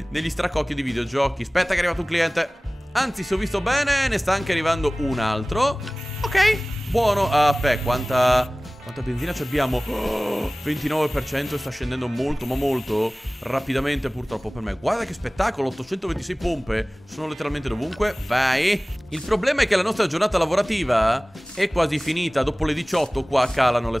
negli stracocchi di videogiochi. Aspetta che è arrivato un cliente Anzi se ho visto bene ne sta anche arrivando un altro Ok Buono, ah, beh, quanta... Quanta benzina ci abbiamo? Oh, 29% e sta scendendo molto, ma molto rapidamente purtroppo per me. Guarda che spettacolo, 826 pompe, sono letteralmente dovunque. Vai! Il problema è che la nostra giornata lavorativa è quasi finita. Dopo le 18 qua calano le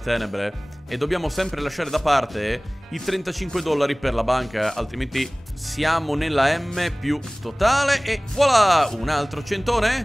tenebre. E dobbiamo sempre lasciare da parte i 35 dollari per la banca, altrimenti siamo nella M più totale. E voilà, un altro centone.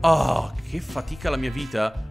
Oh, che fatica la mia vita.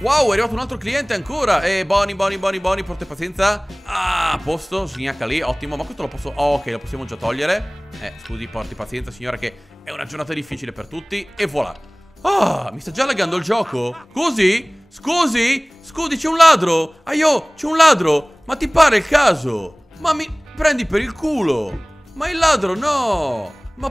Wow, è arrivato un altro cliente ancora eh, boni, boni, boni, boni, porte pazienza Ah, a posto, sgnacca lì, ottimo Ma questo lo posso... Oh, ok, lo possiamo già togliere Eh, scusi, porti pazienza, signora, che è una giornata difficile per tutti E voilà Ah, mi sta già laggando il gioco Scusi? Scusi? Scusi, c'è un ladro! Aio, c'è un ladro! Ma ti pare il caso? Ma mi prendi per il culo! Ma il ladro, no! Ma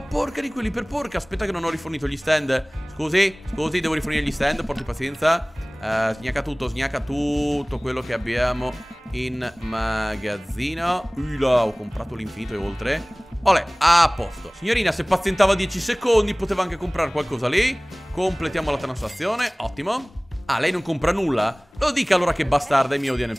porca di quelli per porca Aspetta che non ho rifornito gli stand. Scusi, scusi, devo rifornire gli stand Porti pazienza. Uh, Sgnacca tutto, sgnacca tutto quello che abbiamo in magazzino. Ula, ho comprato l'infinito e oltre. Olè, a posto. Signorina, se pazientava 10 secondi Poteva anche comprare qualcosa lì. Completiamo la transazione, ottimo Ah, lei non compra nulla? Lo dica allora che bastarda e mi odia nel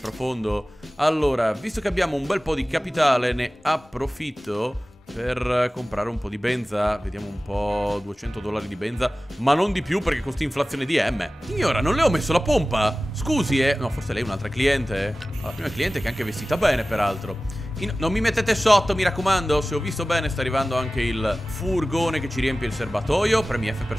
profondo Allora, visto che abbiamo un bel po' di capitale Ne approfitto per comprare un po' di benza. Vediamo un po', 200 dollari di benza Ma non di più perché costa inflazione di M. Signora, non le ho messo la pompa? Scusi, eh. No, forse lei è un'altra cliente La prima cliente che è anche vestita bene, peraltro. In... Non mi mettete sotto, mi raccomando. Se ho visto bene sta arrivando anche il furgone che ci riempie il serbatoio. Premi F per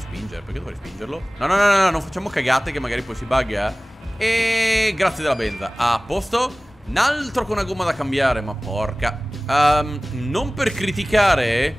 spingere, perché dovrei spingerlo? No, no, no, no, no non facciamo cagate che magari poi si bugga E grazie della benza. A posto un altro con una gomma da cambiare, ma porca. Um, non per criticare,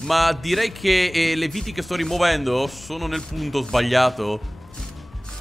ma direi che eh, le viti che sto rimuovendo sono nel punto sbagliato.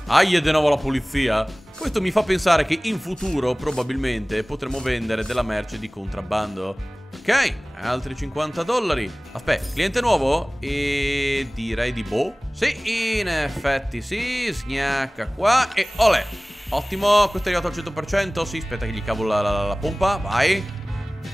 Aia di nuovo la polizia. Questo mi fa pensare che in futuro probabilmente potremo vendere della merce di contrabbando. Ok, altri 50 dollari. Aspetta, cliente nuovo? E direi di boh. Sì, in effetti sì, sgnacca qua e olè. Ottimo, questo è arrivato al 100% Sì, aspetta che gli cavo la, la, la pompa Vai.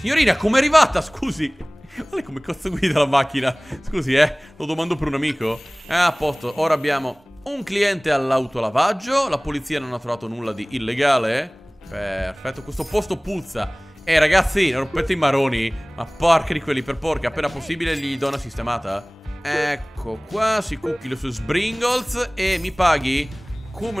Signorina, come è arrivata? Scusi. Guarda come cazzo guida la macchina. Scusi, eh Lo domando per un amico. Eh, a posto Ora abbiamo un cliente all'autolavaggio. La polizia non ha trovato nulla di illegale. Perfetto Questo posto puzza. Eh, ragazzi, non rompete i maroni Ma porca di quelli per porca Appena possibile gli do una sistemata. Ecco qua Si cucchi le sue sbringles E mi paghi come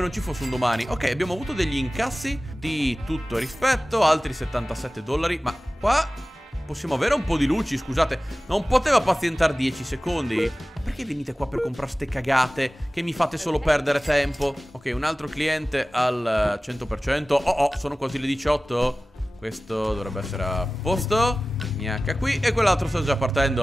non ci fosse un domani. Ok, abbiamo avuto degli incassi di tutto rispetto Altri 77 dollari Ma qua possiamo avere un po' di luci, scusate. Non poteva pazientare 10 secondi. Perché venite qua per comprare ste cagate Che mi fate solo perdere tempo? Ok, un altro cliente al 100% Oh oh, sono quasi le 18 questo dovrebbe essere a posto. Gnacca qui. E quell'altro sta già partendo.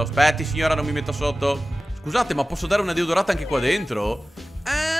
Aspetti signora non mi metta sotto. Scusate ma posso dare una deodorata anche qua dentro? Ah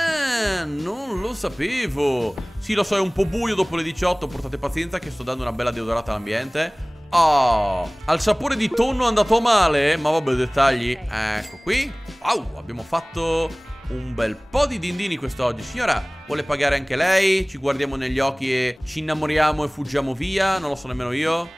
non lo sapevo. Sì, lo so, è un po' buio dopo le 18. Portate pazienza che sto dando una bella deodorata all'ambiente. Oh, al sapore di tonno è andato male. Ma vabbè, dettagli. Ecco qui. Wow, abbiamo fatto un bel po' di dindini quest'oggi Signora, vuole pagare anche lei? Ci guardiamo negli occhi e ci innamoriamo e fuggiamo via? Non lo so nemmeno io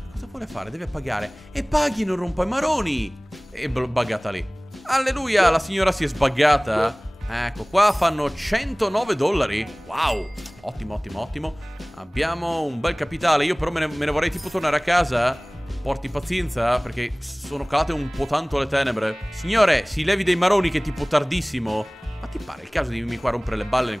Cosa vuole fare? Deve pagare E paghi, non rompa i maroni E buggata lì Alleluia, la signora si è sbaggata Ecco qua, fanno 109 dollari. Wow, ottimo, ottimo, ottimo. Abbiamo un bel capitale. Io però me ne, me ne vorrei tipo tornare a casa. Porti pazienza perché sono calate un po' tanto le tenebre. Signore, si levi dei maroni che è tipo tardissimo. Ma ti pare il caso di venirmi qua a rompere le balle nel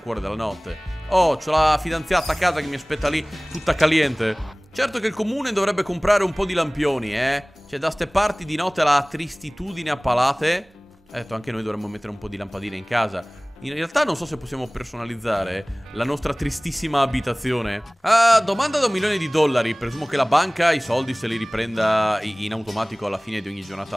cuore della notte? Oh, c'ho la fidanzata a casa che mi aspetta lì tutta caliente. Certo che il comune dovrebbe comprare un po' di lampioni, eh. Cioè da ste parti di notte la tristitudine a palate Ha detto anche noi dovremmo mettere un po' di lampadine in casa in realtà non so se possiamo personalizzare la nostra tristissima abitazione. Uh, domanda da un milione di dollari. Presumo che la banca i soldi se li riprenda in automatico alla fine di ogni giornata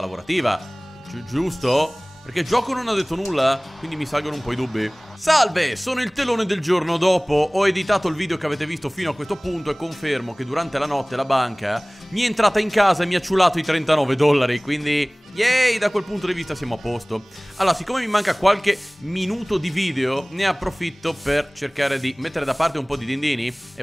lavorativa. Gi giusto? Perché il gioco non ha detto nulla, quindi mi salgono un po' i dubbi. Salve, sono il telone del giorno dopo. Ho editato il video che avete visto fino a questo punto e confermo che durante la notte la banca mi è entrata in casa e mi ha ciulato i 39 dollari, quindi Yay, da quel punto di vista siamo a posto. Allora, siccome mi manca qualche minuto di video, ne approfitto per cercare di mettere da parte un po' di dindini e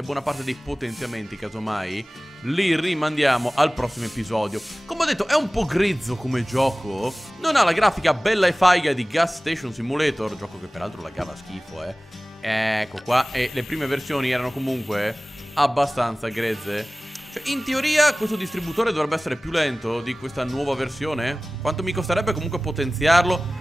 buona parte dei potenziamenti, casomai, li rimandiamo al prossimo episodio. Come ho detto, è un po' grezzo come gioco. Non ha la grafica bella e faiga di Gas Station Simulator, gioco che peraltro la gava schifo, eh. Ecco qua, e le prime versioni erano comunque abbastanza grezze. Cioè, in teoria questo distributore dovrebbe essere più lento di questa nuova versione. Quanto mi costerebbe comunque potenziarlo?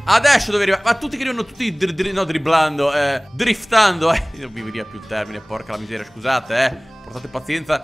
Adesso dove arrivare? Ma tutti che arrivano tutti dri dri no, driblando, eh, driftando. Eh, non mi veniva più il termine, porca la miseria, scusate, eh. Portate pazienza.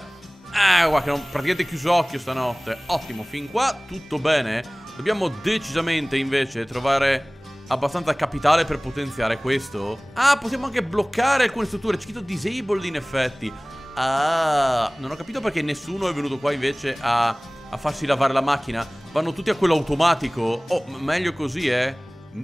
Ah, guarda che non praticamente chiuso occhio stanotte. Ottimo, fin qua tutto bene. Dobbiamo decisamente invece trovare abbastanza capitale per potenziare questo. Ah, possiamo anche bloccare alcune strutture. C'è scritto disabled in effetti. Ah, non ho capito perché nessuno è venuto qua invece a, a farsi lavare la macchina. Vanno tutti a quello automatico. Oh, meglio così, eh.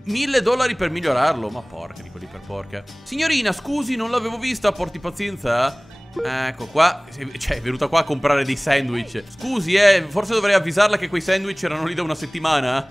Mille dollari per migliorarlo. Ma porca di quelli per porca. Signorina, scusi, non l'avevo vista. Porti pazienza. Ecco qua. Cioè, è venuta qua a comprare dei sandwich. Scusi, eh. Forse dovrei avvisarla che quei sandwich erano lì da una settimana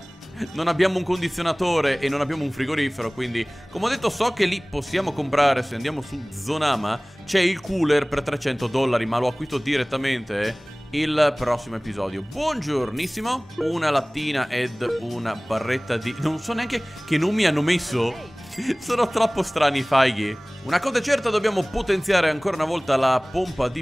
non abbiamo un condizionatore e non abbiamo un frigorifero, quindi come ho detto so che lì possiamo comprare, se andiamo su Zonama, c'è il cooler per 300 dollari, ma lo acquisto direttamente il prossimo episodio. Buongiornissimo, una lattina ed una barretta di... Non so neanche che nomi hanno messo. Sono troppo strani i faighi. Una cosa certa, dobbiamo potenziare ancora una volta la pompa di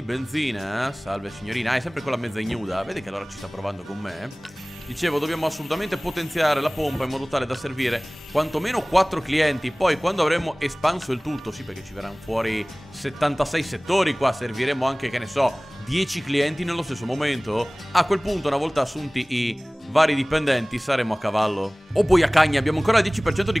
benzina. Salve signorina, ah, è sempre quella mezza ignuda. Vedi che allora ci sta provando con me. Dicevo, dobbiamo assolutamente potenziare la pompa in modo tale da servire quantomeno 4 clienti. Poi, quando avremo espanso il tutto, sì, perché ci verranno fuori 76 settori qua, serviremo anche, che ne so, 10 clienti nello stesso momento. A quel punto, una volta assunti i vari dipendenti, saremo a cavallo. O poi a cagna, abbiamo ancora il 10% di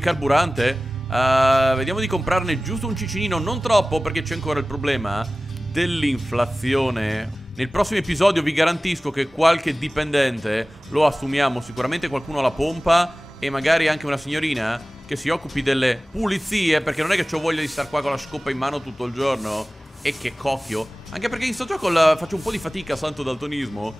carburante. Uh, vediamo di comprarne giusto un cicinino, non troppo, perché c'è ancora il problema dell'inflazione nel prossimo episodio vi garantisco che qualche dipendente lo assumiamo, sicuramente qualcuno alla pompa e magari anche una signorina che si occupi delle pulizie, perché non è che ho voglia di stare qua con la scopa in mano tutto il giorno. E che cocchio. Anche perché in sto gioco la, faccio un po' di fatica, santo daltonismo,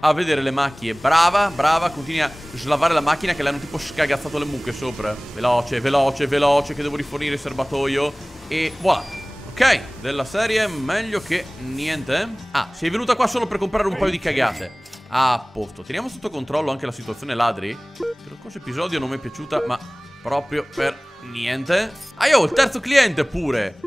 a vedere le macchie. Brava, brava, continui a slavare la macchina che le hanno tipo scagazzato le mucche sopra. Veloce, veloce, veloce, che devo rifornire il serbatoio. E voilà. Ok, della serie meglio che niente. Ah, sei venuta qua solo per comprare un paio di cagate. Ah, a posto. Teniamo sotto controllo anche la situazione ladri? Per questo episodio non mi è piaciuta Ma proprio per niente. Ah, io ho il terzo cliente pure.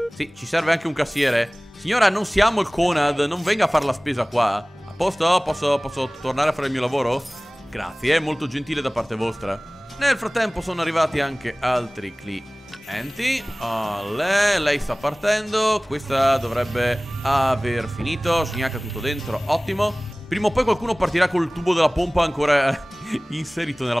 Sì, ci serve anche un cassiere. Signora, non siamo il Conad. Non venga a fare la spesa qua. A posto? Posso, posso tornare a fare il mio lavoro? Grazie, è molto gentile da parte vostra. Nel frattempo sono arrivati anche altri clienti Enti Olè, lei sta partendo Questa dovrebbe aver finito Sgnacca tutto dentro, ottimo. Prima o poi qualcuno partirà col tubo della pompa ancora inserito nella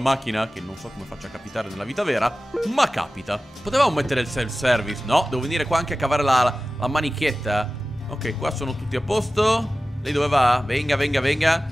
macchina Che non so come faccia a capitare nella vita vera Ma capita. Potevamo mettere il self-service, no? Devo venire qua anche a cavare la, la manichetta. Ok, qua sono tutti a posto. Lei dove va? Venga, venga, venga.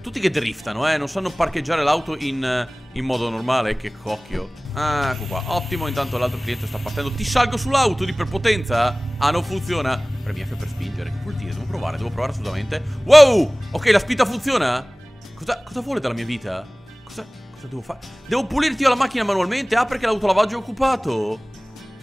Tutti che driftano, eh? Non sanno parcheggiare l'auto in in modo normale, che cocchio. Ah, ecco qua, ottimo, intanto l'altro cliente sta partendo. Ti salgo sull'auto di iperpotenza? Ah, non funziona. Premi F per spingere, che vuol dire? Devo provare, devo provare assolutamente. Wow, ok, la spinta funziona? Cosa, cosa vuole dalla mia vita? Cosa, cosa devo fare? Devo pulirti io la macchina manualmente? Ah, perché l'autolavaggio è occupato.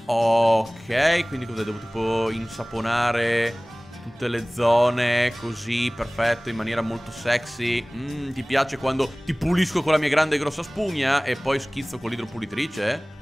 Ok, quindi cosa devo tipo insaponare tutte le zone così, perfetto, in maniera molto sexy. Mm, ti piace quando ti pulisco con la mia grande e grossa spugna e poi schizzo con l'idropulitrice?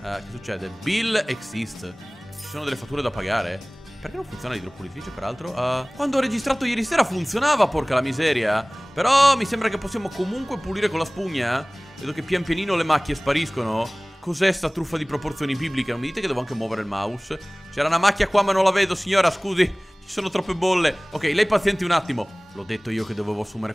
Uh, che succede? Bill exist. Ci sono delle fatture da pagare? Perché non funziona l'idropulitrice, peraltro? Uh, quando ho registrato ieri sera funzionava, porca la miseria. Però mi sembra che possiamo comunque pulire con la spugna. Vedo che pian pianino le macchie spariscono. Cos'è sta truffa di proporzioni bibliche? Non mi dite che devo anche muovere il mouse? C'era una macchia qua ma non la vedo, signora, scusi. Ci sono troppe bolle. Ok, lei pazienti un attimo. L'ho detto io che dovevo assumere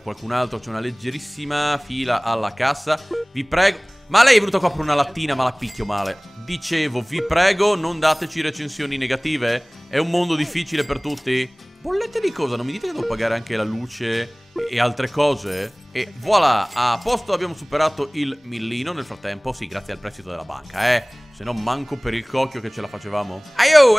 qualcun altro. C'è una leggerissima fila alla cassa. Vi prego... Ma lei è venuta qua per una lattina, ma la picchio male. Dicevo, vi prego, non dateci recensioni negative. È un mondo difficile per tutti. Bollette di cosa? Non mi dite che devo pagare anche la luce e altre cose? E voilà, a posto abbiamo superato il millino nel frattempo. Sì, grazie al prestito della banca, eh. Se no manco per il cocchio che ce la facevamo. Aio, è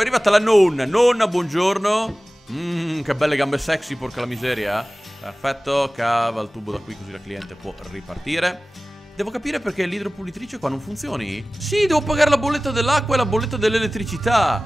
arrivata la nonna. Nonna, buongiorno. Mmm, che belle gambe sexy, porca la miseria. Perfetto, cava il tubo da qui così la cliente può ripartire. Devo capire perché l'idropulitrice qua non funzioni. Sì, devo pagare la bolletta dell'acqua e la bolletta dell'elettricità.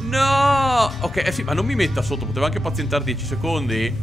No! Ok, eh sì, ma non mi metta sotto, potevo anche pazientare 10 secondi.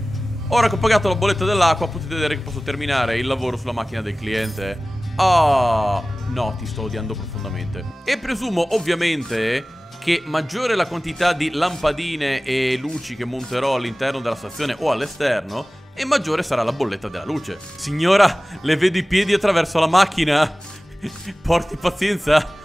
Ora che ho pagato la bolletta dell'acqua, potete vedere che posso terminare il lavoro sulla macchina del cliente. Oh, no, ti sto odiando profondamente. E presumo, ovviamente, che maggiore la quantità di lampadine e luci che monterò all'interno della stazione o all'esterno, e maggiore sarà la bolletta della luce. Signora, le vedo i piedi attraverso la macchina. Porti pazienza.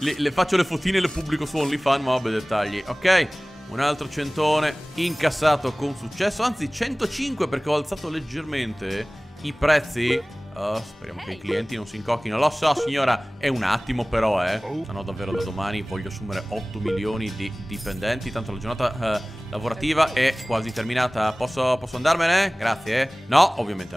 Le, le, faccio le fotine e le pubblico su OnlyFans, ma vabbè dettagli. Ok, un altro centone incassato con successo. Anzi, 105 perché ho alzato leggermente i prezzi. Uh, speriamo che i clienti non si incocchino. Lo so, signora, è un attimo però, eh. Se no, davvero da domani voglio assumere 8 milioni di dipendenti. Tanto la giornata uh, lavorativa è quasi terminata. Posso, posso andarmene? Grazie. Eh. No, ovviamente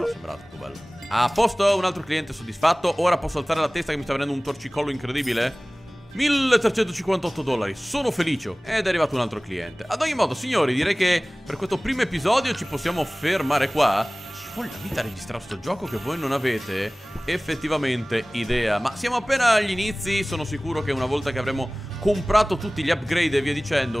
non sembra tutto bello. A posto, un altro cliente soddisfatto. Ora posso alzare la testa che mi sta venendo un torcicollo incredibile. 1358 dollari, sono felice Ed è arrivato un altro cliente. Ad ogni modo, signori, direi che per questo primo episodio ci possiamo fermare qua voglia vita registrare sto gioco che voi non avete effettivamente idea. Ma siamo appena agli inizi, sono sicuro che una volta che avremo comprato tutti gli upgrade e via dicendo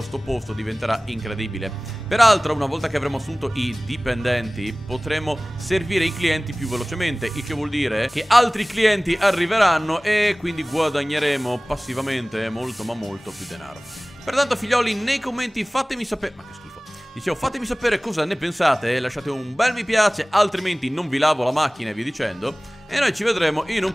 Sto posto diventerà incredibile. Peraltro una volta che avremo assunto i dipendenti Potremo servire i clienti più velocemente Il che vuol dire che altri clienti arriveranno E quindi guadagneremo passivamente molto ma molto più denaro. Pertanto figlioli nei commenti fatemi sapere Ma che schifo Dicevo, fatemi sapere cosa ne pensate, lasciate un bel mi piace, altrimenti non vi lavo la macchina e via dicendo. E noi ci vedremo in un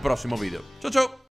prossimo video. Ciao ciao!